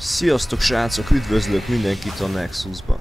Sziasztok srácok, üdvözlök mindenkit a Nexusban.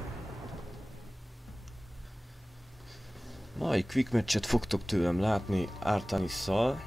Mai quick matchet fogtok tőlem látni Artanisszal.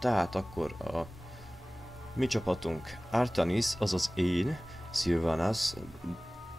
Tehát akkor a mi csapatunk Artanis, azaz én, Sylvanas,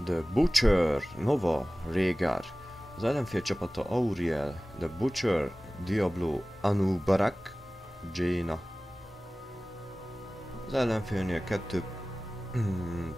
The Butcher, Nova, Rhaegar. Az ellenfél csapata Auriel, The Butcher, Diablo, Anu Barak, Jaina. Az ellenfélnél kettő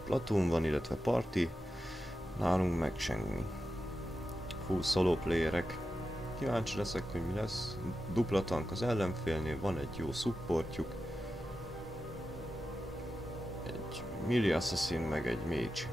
platón van, illetve parti. Nálunk meg semmi. Full solo playerek. Kíváncsi leszek, hogy mi lesz. Dupla tank az ellenfélnél, van egy jó supportjuk. Egy melee assassin, meg egy mage.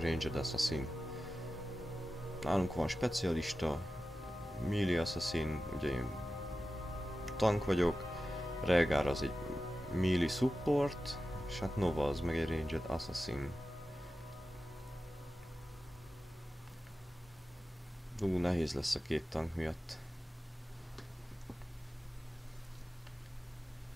Ranged assassin. Nálunk van specialista, melee assassin, ugye én tank vagyok, Rhaegar az egy melee support, és hát Nova az meg egy ranged assassin. Ú, nehéz lesz a két tank miatt.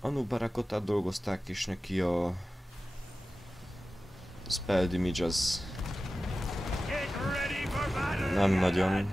Anu Barakot átdolgozták és neki a spell damage az nem nagyon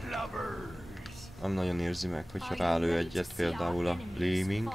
nem nagyon érzi meg, hogyha rálő egyet például a Blaming.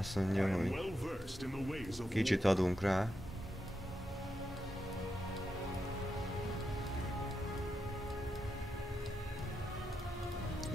Azt mondja, hogy kicsit adunk rá.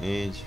Így.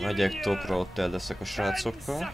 Megyek topra, ott el leszek a srácokkal.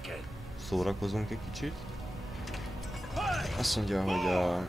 Szórakozunk egy kicsit. Azt mondja, hogy a...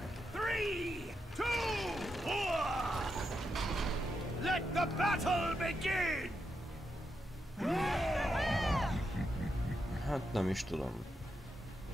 Hát nem is tudom.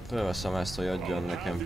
Felveszem ezt, hogy adjon nekem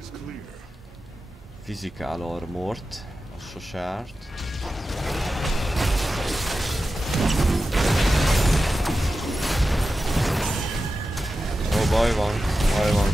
fizikál armort, a sosárt. Ó, baj van, baj van.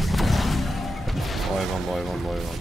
Baj van, baj van, baj van.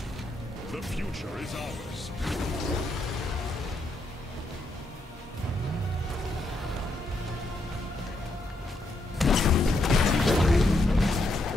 The future is ours.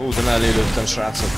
Ó, de mellé lőttem, srácok.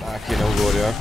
Rá kéne ugorjak.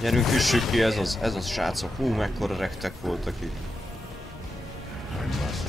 Gyerünk, üssük ki, ez az, ez az srácok. Hú, mekkora rektek voltak itt.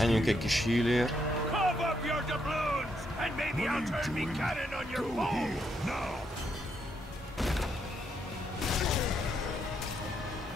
Menjünk egy kis hílér.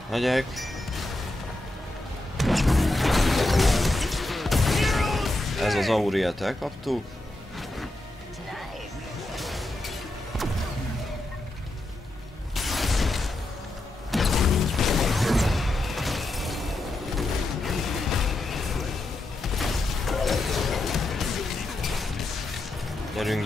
Megyek. Ez az Aurielt elkaptuk.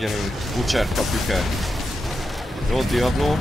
Gyerünk, Butcher kapjuk el. Jó, Diablo.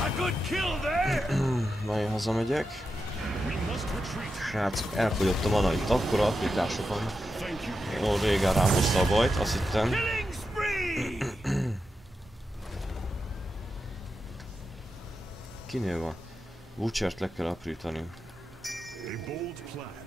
A there. Majd hazamegyek. Srácok, elfogyott a mana, itt akkora applikások vannak. Thank you. Jó, régen rám hozta a bajt, azt hittem. Kinél van? Butchert le kell aprítani. A bold plan.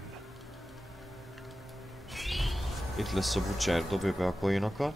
Itt lesz a Butcher, dobja be a coinokat.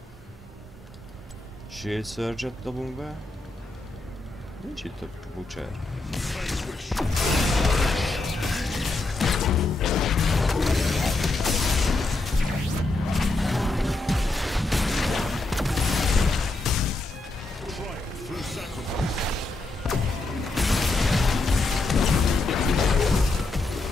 Shield Surge-et dobunk be. Nincs itt a Butcher.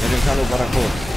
Gyerünk, álló barakot!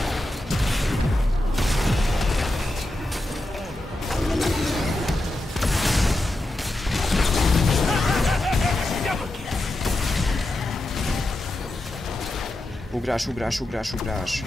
Ugrás, ugrás, ugrás, ugrás.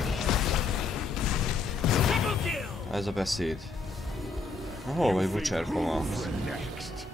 Ez a beszéd. Na, hol vagy Butcher koma? Next.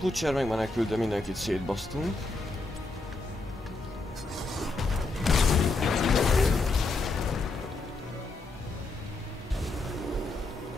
Butcher megmenekült, de mindenkit szétbasztunk.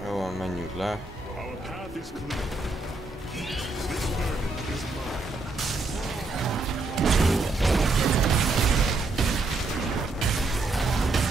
Jó van, menjünk le.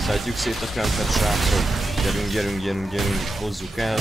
Szedjük szét a kempet, srácok. Gyerünk, gyerünk, gyerünk, gyerünk, hozzuk el.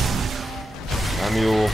Nem jó.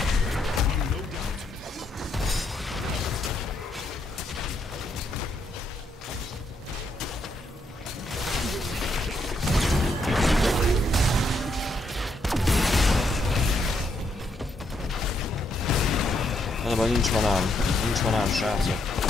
Eleve nincs manám, nincs manám, srácok.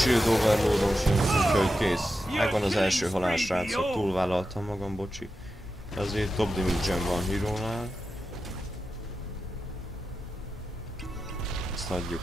Shield overloadom sem, úgyhogy kész. Megvan az első halál, srácok, túlvállaltam magam, bocsi. Azért top damage van hírónál. Ezt adjuk.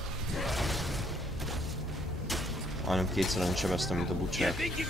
Majdnem kétszer annyit sebeztem, mint a You butcher. think you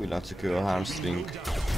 Úgy látszik ő a hamstring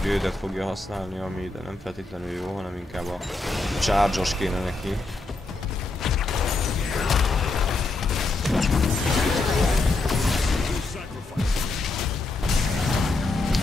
bődet fogja használni, ami de nem feltétlenül jó, hanem inkább a charge kéne neki.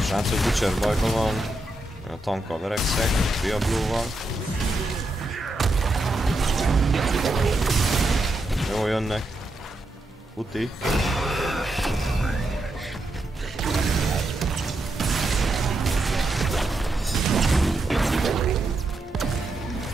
Srácok, Butcher bajban van. A tankkal verekszek, Diablóval. Jó, jönnek. Uti.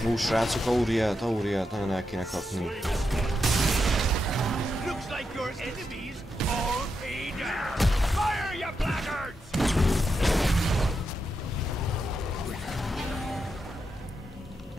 Ú, srácok, Auriát, Auriát nagyon el kéne kapni.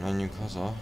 Menjünk haza.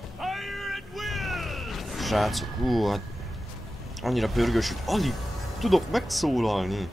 Srácok, ú, hát annyira pörgős, hogy alig tudok megszólalni.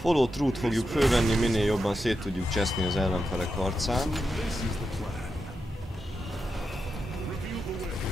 Follow truth fogjuk fölvenni, minél jobban szét tudjuk cseszni az ellenfelek arcán.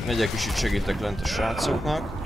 Megyek is itt segítek lent a srácoknak.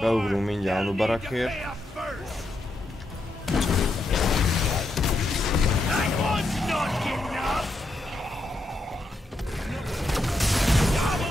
Beugrunk mindjárt Anubarakért.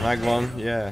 Megvan, yeah.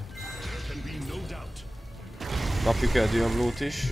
Kapjuk el Diablót is.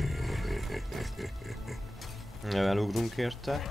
Ja, elugrunk érte.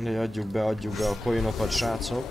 Mindegy, adjuk be, adjuk be a coinokat, srácok.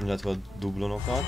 Illetve a dublonokat.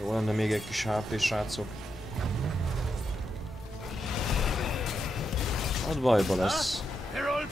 Jó lenne még egy kis HP, srácok. Ott bajba lesz. They're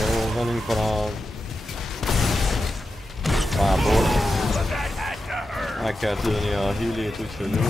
Jó, velünk van a... Fából. Meg kell tölni a hílét, úgyhogy jó.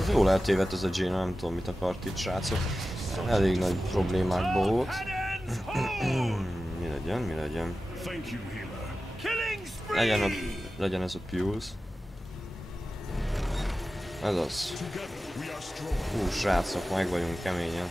Ez jól eltévedt ez a Jaina, nem tudom mit akart itt, srácok. Elég nagy problémákba volt. Mi legyen, mi legyen. Legyen, a, legyen ez a Pulse. Ez az. Hú, srácok, meg vagyunk keményen.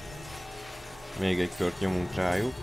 Még egy kört nyomunk rájuk.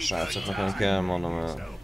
Srácok, nekem kell mondanom el.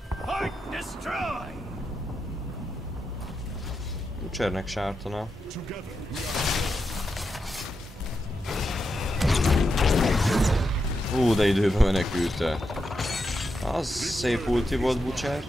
Butchernek sártana. Hú, de időben menekült Az szép ulti volt goodbye!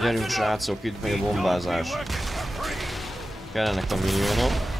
Gyerünk srácok, itt megy a bombázás. Kellenek a minionok.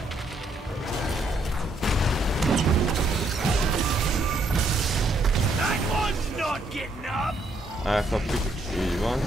Elkapjuk, így van.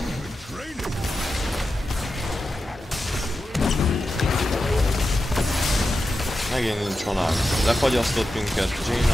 Megint nincs vonal. Lefagyasztott minket Jaina.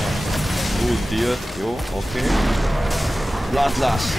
Ulti jött, jó, oké. Okay. Bloodlust.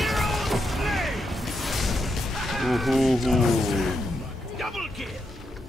Uhuhu.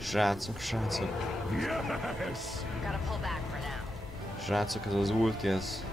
Srácok, srácok. Gotta pull back for now. Srácok, ez az ulti, ez.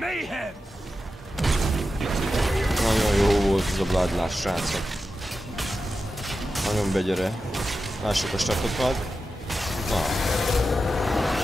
Mayhem! Nagyon jó volt ez a Bloodlust, srácok. Nagyon begyere. Lássuk a statokat. Na.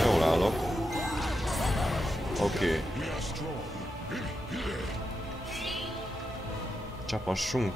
Jól állok. Oké. Okay. Csapassunk.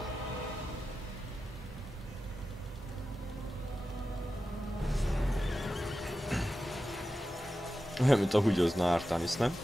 Olyan, mint a húgyozna Artanis, nem?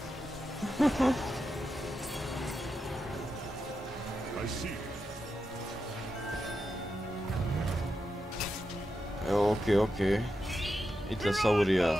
Jó, oké, oké. Itt lesz Auria.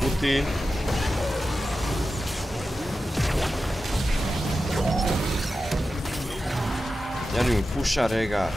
Putin. Gyerünk, fussál Régár!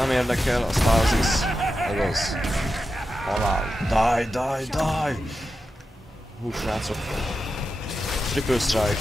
Nem érdekel, a Stasis. Ez az. Halál. Die, die, die! Hú, srácok. Triple strike.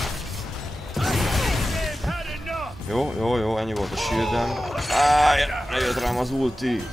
Jó, jó, jó, ennyi volt a shieldem. Áj, lejött rám az ulti.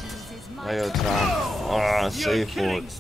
Lejött rám. Ah, szép volt.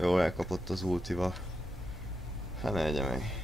Jó, elkapott az ultival. Hát ne egye meg.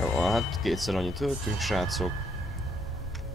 Jó, hát kétszer annyit töltünk, srácok.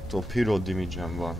Top hero damage van.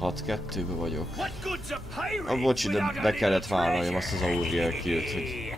6-2-be vagyok. A pirate A bocsi, de be kellett vállalnom azt az? Auriel killt, hogy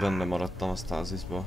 benne maradtam a Stasisba.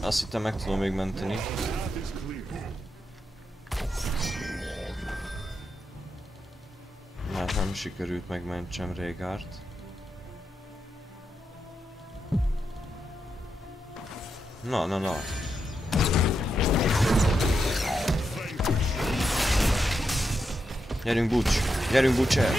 Azt hittem meg tudom még menteni. Sikerült megmentsem Régárt. Na, na, na. Gyerünk Bucs! Gyerünk Bucser!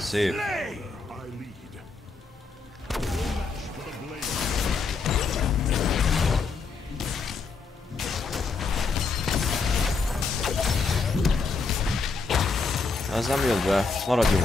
Szép! Be. Maradjunk.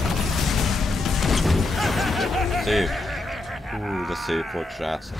Szép. Hú, de szép volt, srácok.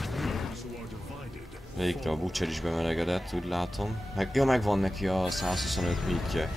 Végre a Butcher is bemelegedett, úgy látom. Meg, ja, megvan neki a 125 mitje.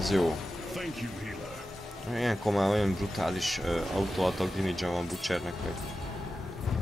Ez jó. Thank you, healer. Ilyen komolyan, olyan brutális uh, autóatak damage van Butchernek, hogy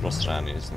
rossz ránézni.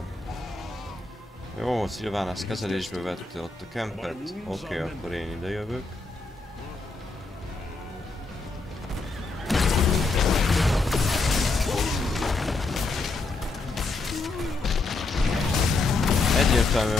Jó, Szilvánász kezelésbe vette ott a kempet. Oké, okay, akkor én ide jövök.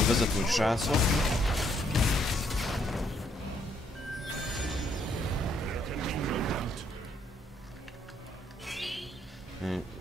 Vezetünk srácok.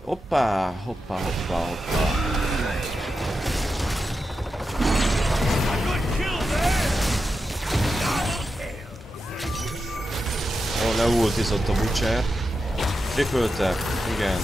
Hoppá, hoppá, hoppá, hoppá. There! Jó, leultizott a Butcher. Triple tap, igen.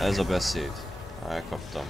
Ez a beszéd. Elkaptam.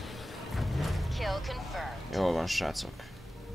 Kill confirmed. Jól van, srácok.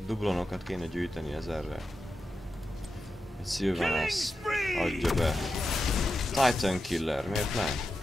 Dublonokat kéne gyűjteni ezerre. Egy Sylvanas adja be. Titan Killer, miért nem?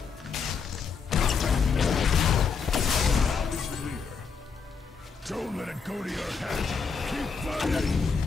Don't let it go to your head. Keep fighting.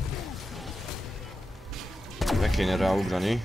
Be kéne ráugrani.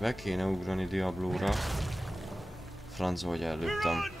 Be kéne ugrani Diablóra. Franz, hogy előttem.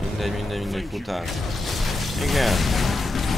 Mindegy, mindegy, mindegy, futál. Igen.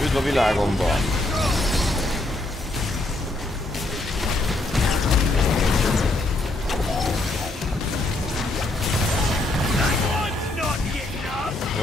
Üdv a világomban.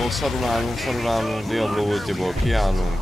Jó, szarul állunk, szarul állunk, Diablo ultiból kiállunk.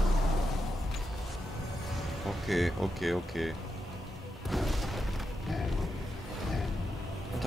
Oké, okay, oké, okay, oké. Okay.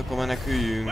Akkor meneküljünk.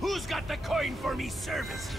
Who's got the coin for me services?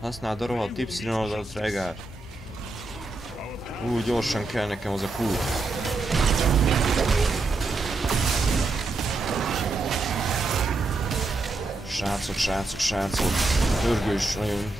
Használd a rohadt Y oldalt, Regár. Ú, gyorsan kell nekem az a kút. Srácok, srácok, srácok. Pörgős nagyon.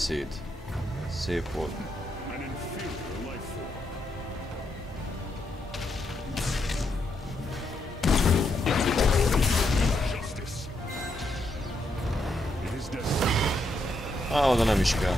Beszéd. Szép volt. Á, oda nem is kell.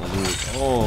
Az úgy. Ó, oh,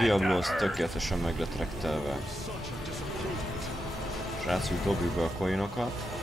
Diablo az tökéletesen meg lett dobjuk be a coinokat.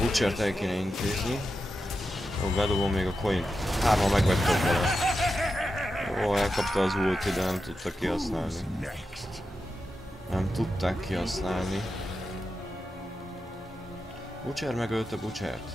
Butchert el kéne intézni. Jó, bedobom még a coin. Hárman megvettek vele. Ó, elkapta az ulti, de nem tudta kihasználni. Nem tudták kihasználni. Butcher megölte Butchert.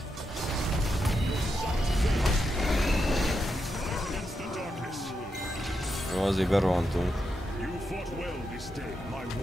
Jó, azért berohantunk.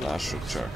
Lássuk csak.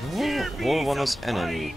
Hol, hol van az enemy?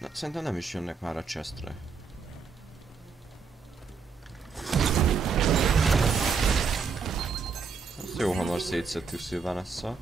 Na, szerintem nem is jönnek már a chestre. Ezt jó hamar szétszettük Sylvanessa.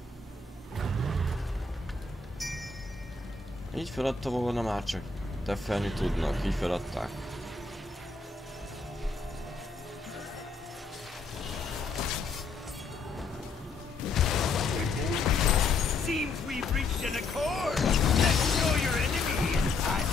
Így feladta volna már csak teffelni tudnak, így feladták.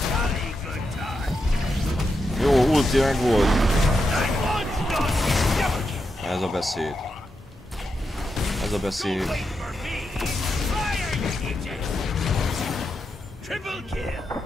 Jolly good time. Jó, ulti meg volt. Ez a beszéd. Ez a beszéd. Wait for me. Fire, teacher. Triple kill.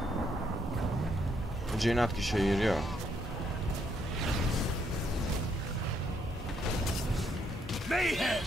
Jane át ki se írja.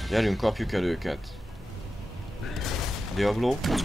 Gyerünk, kapjuk el őket. Sir?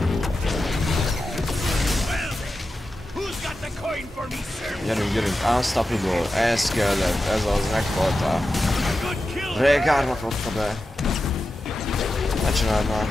Gyerünk, gyerünk, Unstoppable, ez kellett, ez az, meghaltál. Régárnak adta be. Ne csináld már.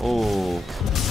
Ó,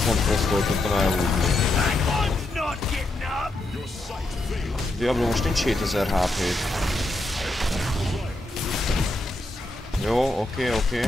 pont ezt voltottam elhúzni. Diablo most nincs 7000 hp Jó, oké, oké.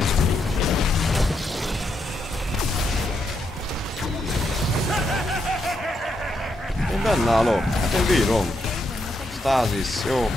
Én benne állok, hát én bírom. Stasis, jó.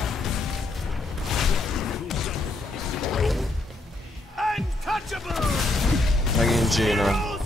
Megint Gina.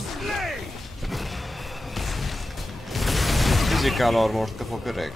Physical armort kapok öreg.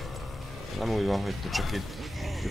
Nem úgy van, hogy te csak itt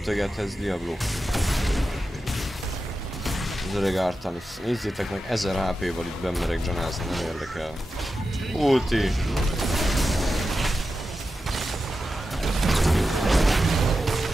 ütögethetsz Diablo. Az öreg Artanis. Nézzétek meg 1000 HP-val itt bemerek zsanázni, nem érdekel. Ulti!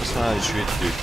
Ezt már is vittük.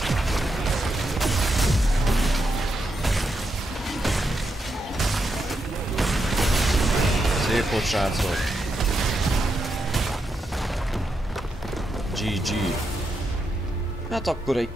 Szép volt srácok. GG. Hát akkor egy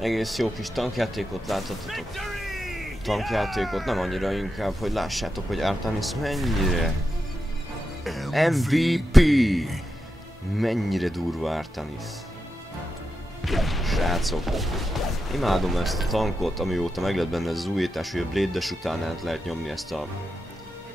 egész jó kis tankjátékot láthatatok. Tankjátékot, nem annyira inkább, hogy lássátok, hogy Artanis mennyire MVP! Mennyire durva Artanis. Srácok, imádom ezt a tankot, amióta meg lett benne ez az újítás, hogy a blade után át lehet nyomni ezt a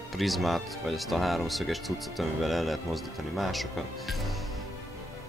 prizmát, vagy ezt a háromszöges cuccot, amivel el lehet mozdítani másokat.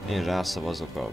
Én rászavazok a...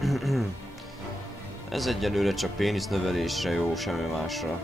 Ez egyelőre csak pénisznövelésre jó, semmi másra.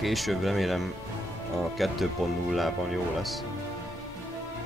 Később remélem a 2.0-ban jó lesz.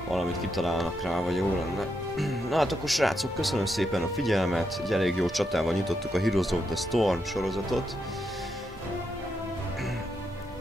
valamit kitalálnak rá, vagy jó lenne. Na hát akkor srácok, köszönöm szépen a figyelmet, egy elég jó csatával nyitottuk a Heroes of the Storm sorozatot.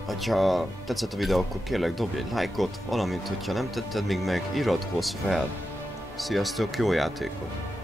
Ha tetszett a videó, akkor kérlek dobj egy lájkot, valamint hogyha nem tetted még meg, iratkozz fel. Sziasztok, jó játékot!